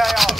AO.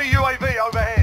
Enemy UAV overhead.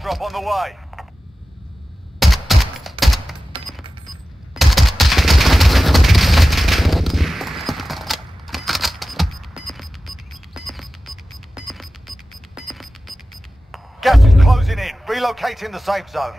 Drop on the way. Gas is closing in. Relocating the safe zone.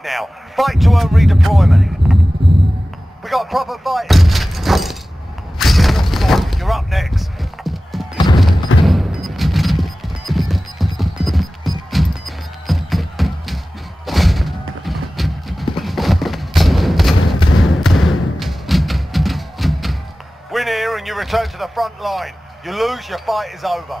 Return to the front line. You lose, your fight is over.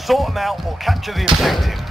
Sort them out or capture the objective.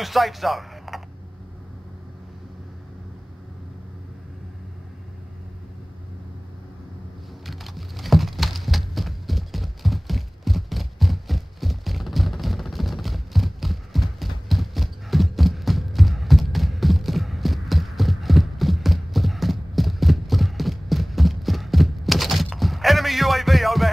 new safe zone.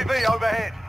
UAV overhead.